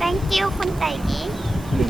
thank you คุณไต่กี้นี่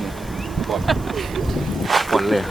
บอดบอดเลย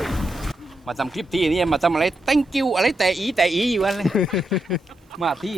มาทำคลิปที่นี่มาทำอะไร thank you อะไรแต่อีแต่อีอยู่วันเลยมาที่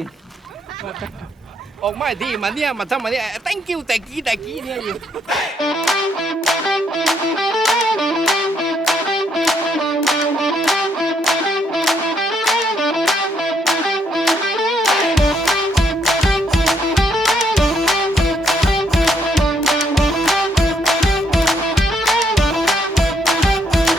มาทำออกมาที่มาเนี่ยมาทำมาเนี่ย thank you แต่กี้แต่กี้เนี่ยอยู่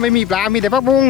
ไม่มีปลา มีแต่พักบุ้ง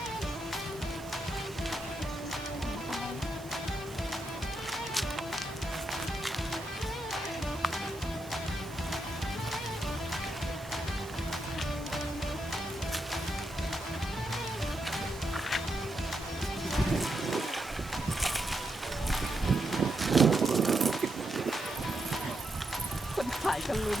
ลุ้น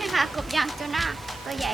นี่ค่ะกบยางโจน่าตัวใหญ่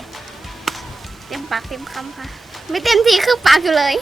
เต็มปากเต็มคำค่ะ ไม่เต็มทีครึ่งปากอยู่เลย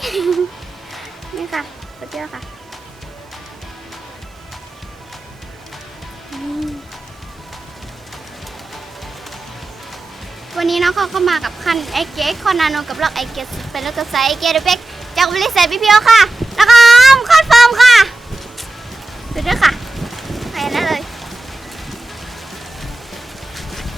นี่ค่ะสุดยอดค่ะวันนี้น้องเขาก็มากับคันไอเกสคอนาโนกับล็อกไอเกสเป็นแล้วก็ใส่ไอเกสเดอะเบกจากบริษัทพี่เพียวค่ะ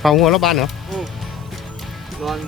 เผาหัวรอบบ้านเหรอรอน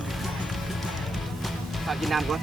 ฝากกินน้ำก่อน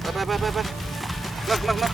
ไปไปไปไปไปมามามา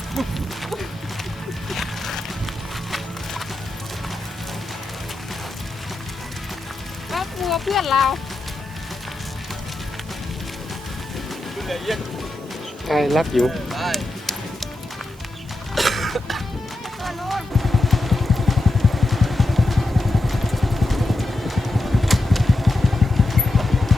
ก็กลัวเพื่อนเราไอ้รักอยู่ได้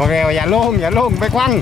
ว่าไงว่าอย่าโล่งอย่าโล่งไปควัง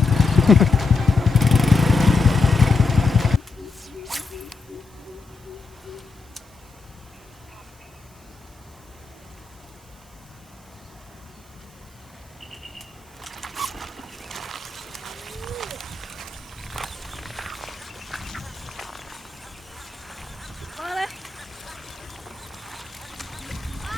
มาเลย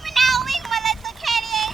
ไม่น่าวิ่งมาเลยตัวแค่นี้เอง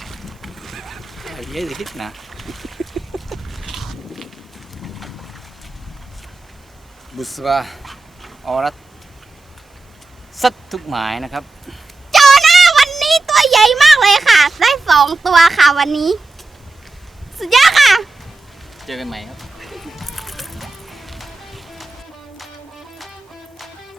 ไอ้เหี้ยสินะบุษบาออรัตสัตว์ทุกหมายนะครับ โจน่าวันนี้ตัวใหญ่มากเลยค่ะ ได้สองตัวค่ะวันนี้ สุดยอดค่ะ เจอกันใหม่ครับ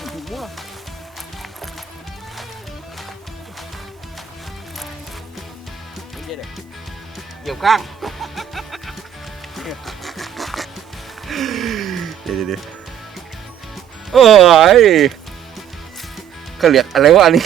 ถามมันถูกว่าเด็กเกี่ยวข้างเดี๋ยวเดี๋ยวเอ้ยเขาเรียกอะไรวะอันนี้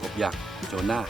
กบยักษ์โจน่า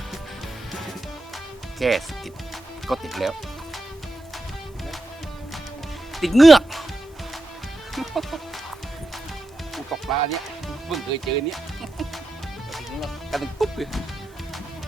แค่สกิดก็ติดแล้ว ติดเงือกาเนี้ยเพิ่งเคยเจอเนี้ยกกันตึงปุ๊บเลย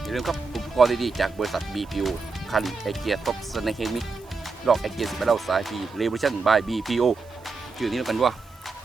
อย่าลืมครับอุปกรณ์ดีๆจากบริษัท BPO คันไอเกียท็อปสเนคเฮมิกลอกไอเกียสิบเล่าสายพีเรเวอร์ชั่นบาย BPO ชื่อนี้แล้วกันว่า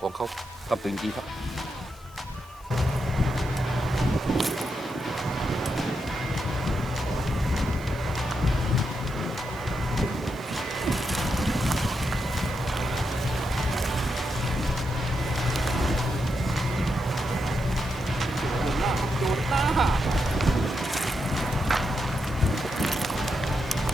ของเขาทำถึงจริงครับ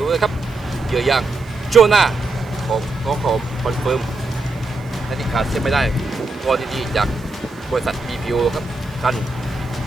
ดูเลยครับเหยื่อย่างโจนาของน้องผมคอนเฟิร์มและที่ขาดเสียไม่ได้ก็ดีๆจากบริษัท BPO ครับคัน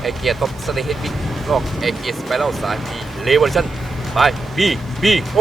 ไอเกียร์ท็อปสเตเฮดบิ๊กลอกไอเกียร์สไปรัลสายพีเลเวอร์ชันไปบีบีโอ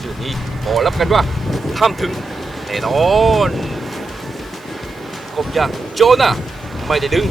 ชื่อนี้ขอรับกันว่าทำถึงแน่นอนกบยางโจนาไม่ได้ดึง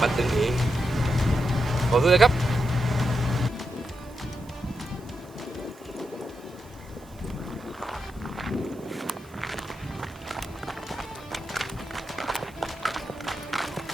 มันดึงเองขอดูเลยครับ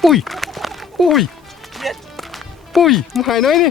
อุ้ย อุ้ย อุ้ยมาหายน้อยนี่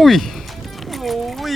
อุ้ย โอ้ย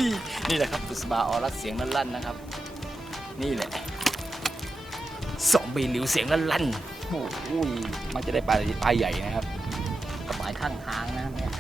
นี่แหละครับบุษบาออรัสเสียงลั่นๆนะครับ นี่แหละสองบีหลิวเสียงลั่นๆโอ้ย มันจะได้ปลาปลาใหญ่นะครับกระปายข้างทางนะเนี่ย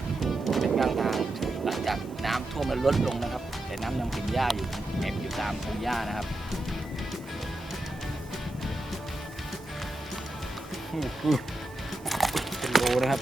เป็นข้างทาง หลังจากน้ำท่วมแล้วลดลงนะครับ แต่น้ำยังเป็นหญ้าอยู่แอบอยู่ตามพงหญ้านะครับอ เป็นโลนะครับ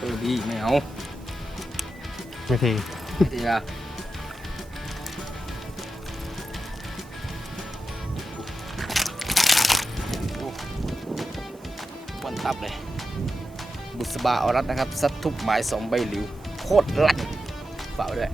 ตัวดีไม่เอาไม่ทีดีละวันตับเลย บุษบาอรัตนะครับสัตว์ทุกหมายสองใบหลิว โคตรลั่นฝากไว้ด้วย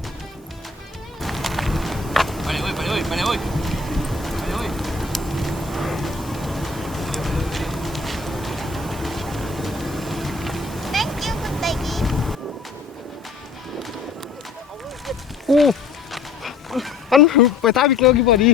ไปเลยเว้ยไปเลยเว้ยไปเลยเว้ย อันไปท้ายบิ๊กเลิกกี่พอดี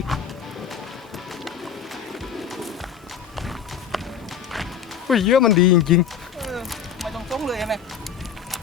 อุ้ยเยอะมันดีจริงเออไม่ต้องจ้องเลยใช่ไหม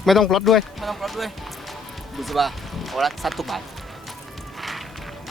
ไม่ต้องปลดด้วย ไม่ต้องปลดด้วยบุษบาโอรัสซัตตุบาย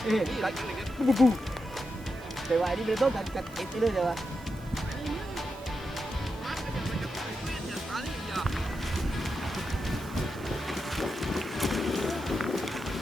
เอ้ยนี่กัดบูบูแต่ว่าอันนี้เป็นต้องกัดกัดเอ็ดไปเลยเดี๋ยวว่า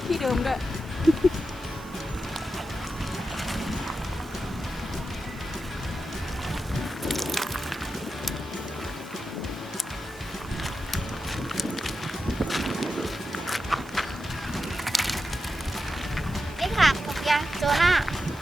ที่เดิมด้วย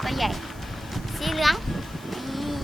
ตัวใหญ่ สีเหลืองนี่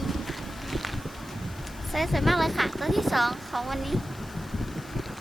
สวยสวยมากเลยค่ะ ตัวที่สองของวันนี้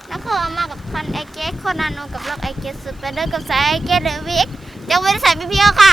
แล้วก็เอามากับพันไอเกสคอนาโนกับล็อกไอเกสสุดไปด้วยกับสายไอเกสเดวิกจะไม่ได้ใส่พี่เพียวค่ะ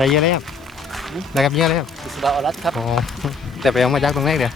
ได้เยอะแล้วได้กับเยอะแล้วบุษบาโอรัสครับอ๋อแต่ไปเอามาจากตรงแรกเดี๋ยว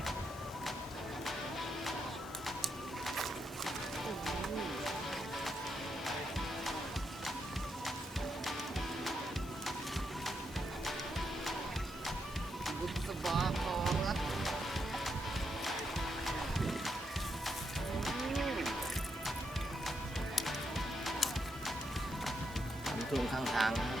มีตรงข้างทางนะครับ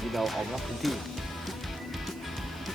ที่เราออมรอบพื้นที่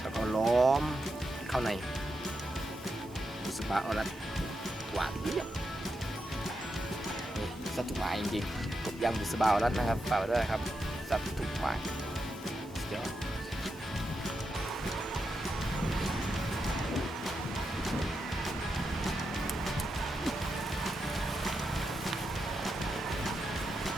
แล้วก็ล้อมเข้าในบุษบาอรัสหวานเยี่ยบสัตว์ทุกหมายจริงๆกบยางบุษบาอรัสนะครับฝากไว้ด้วยครับสัตว์ทุกหมายเดี๋ยว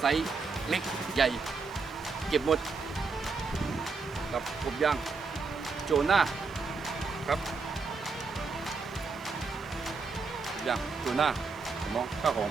ไซส์เล็กใหญ่ เก็บหมด กับกบย่างโจน่าครับกบย่างโจน่าผมมองข้าวหอม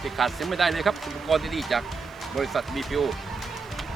ที่ขาดเสียไม่ได้เลยครับอุปกรณ์ที่ดีจากบริษัท BPO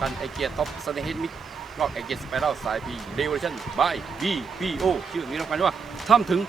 กันไอเกียท็อปสเนเฮดมิกรอกไอเกียสไปแล้วสายพีเรเวอร์ชันบาย BPO ชื่อนี้เรากันว่าทำถึง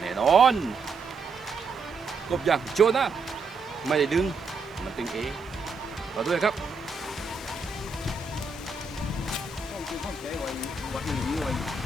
แน่นอน กบย่างโจนาไม่ได้ดึง มันตึงเองต่อด้วยครับให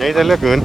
ญ่จะเลือกเกิน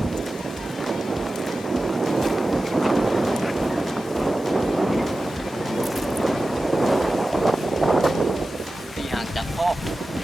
ตีห่างจากคอบ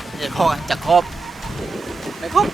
ไม่ใช่คอบจากขอบไม่คอบ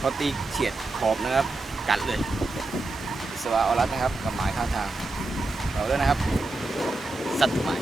พอตีเฉียดขอบนะครับ กัดเลยสวาออรัสนะครับกับหมายข้างทางเราด้วยนะครับ สัตว์หมาย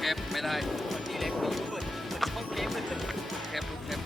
แคบไม่ได้ทีเล็กมีอยู่ด้วยห้องเกมเลยแคบแคบ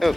เออ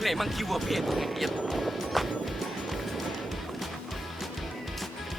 เหล่มังคิวอะเพียรเพียร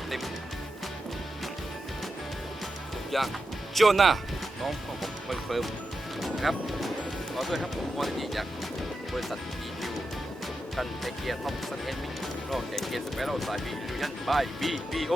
เต็มย่างโจนาน้องของผมคอนเฟิร์มครับขอด้วยครับผมวอลดีจากบริษัท EQ ท่านไอเกียร์ท็อปสันเอ็นมิรอบไอเกียร์สเปรโลสายบีลูยันบายบีบีโอ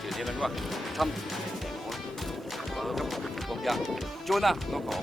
ชื่อเรียกกันว่าทำขอแล้วครับผมอย่างโจนาน้องของ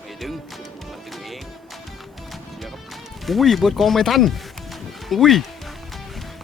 ไม่ดึงมันดึงเองเดี๋ยวครับอุ้ยเบิดกองไม่ทันอุ้ย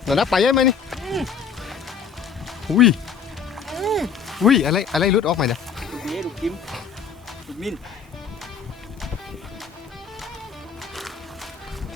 นั่นนะไปยังไหมนี่อุ้ยอุ้ยอะไรอะไรหลุดออกไหมเนี่ยลูกนี้ลูกจิ้มลูกมิน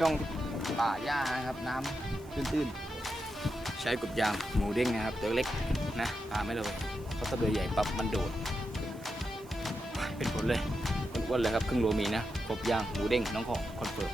ช่อง ป่าหญ้านะครับ น้ำตื้นๆ ใช้กบยางหมูเด้งนะครับ ตัวเล็กนะปลาไม่เลยเพราะถ้าตัวใหญ่ปั๊บมันโดด เป็นผลเลยอ้วนๆเลยครับครึ่งโลมีนะกบยางหมูเด้งน้องของคอนเฟิร์ม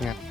อ๋อ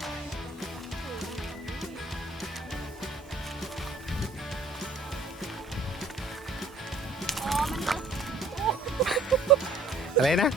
อะไรนะ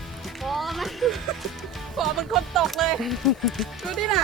อ๋อมันพอมันคนตกเลย ดูดิน่ะ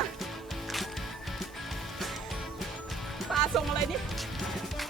ปลาทรงอะไรนี่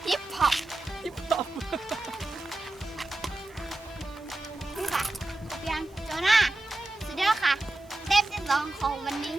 ฮิปฮอปทิปตกนี่ค่ะเพียงโจนาสุดยอดค่ะเต็มที่สองของวันนี้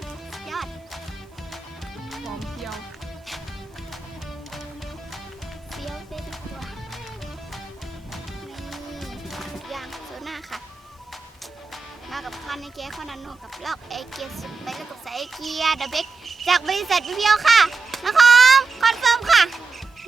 กับคันในเกียร์คอนานโนกับล็อกเอเกียร์สุดไปแล้วกับสายเกียร์เดอะเบกจากบริษัทวิเพียวค่ะนะครับคอนเฟิร์มค่ะ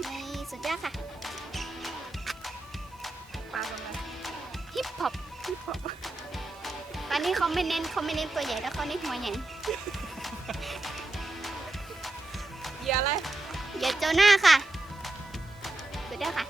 นี่สุดยอดค่ะปลาตรงนั้นฮิปฮอปทิปตกตอนนี้เขาไม่เน้นเขาไม่เน้นตัวใหญ่แล้วเขาเน้นหัวใหญ่เหยียอะไรอย่าโจน่าค่ะสุดยอดค่ะ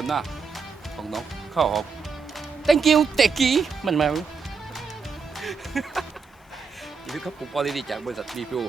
บยานหน้าของน้องข้าวหอม thank you เตกี้มันมาอย่าลืมครับผมปอลีดีจากบริษัท BPO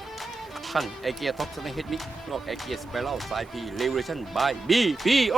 ท่านไอเกียท็อปสเนเฮดมิกลอกไอเกียสเปรัลสายพีเลเวอเรชั่นบาย BPO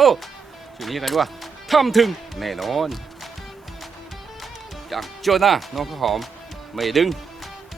ชื่อนี้กันว่าทำถึงแน่นอนจากโจนาน้องข้าวหอม ไม่ดึง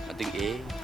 มันดึงเอง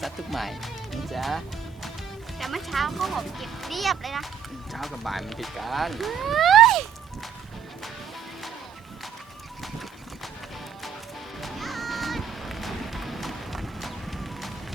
สัตว์ทุกหมายนะจ๊ะแต่เมื่อเช้าเขาหอมเก็บเรียบเลยนะ เช้ากับบ่ายมันติดกัน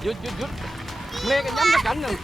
หยุดหยุดหยุดเมฆกันย้ำกับกันหนึ่ง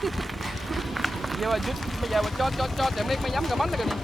เดี๋ยวว่ายึดไม่ใช่ว่าจอดจอดจอดแต่ไม่ไม่ย้ำกับมันเลยกันนี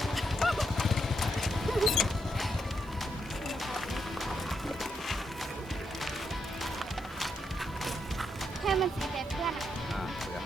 ่มันสีแดงเพื่อนอะอ่าเสือ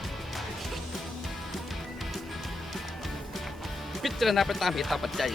พิจารณาไปตามเหตุตามปัจจัย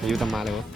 อายุตามมาเลยวะ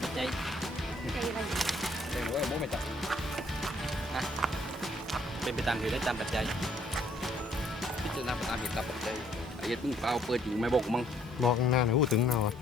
เป็นตามเหตุและตามปัจจัยเองเว้ยโม่ไม่จับเป็นไปตามเหตุและตามปัจจัยพิจารณาไปตามเหตุตามปัจจัยไอ้เหี้ยมึงเปล่าเปิดอยู่ไม่บอกกูมั้งบอกข้างหน้าหน่อยอู้ถึงเงาอะ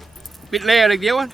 ปิดเล่อะไรเดียวอะ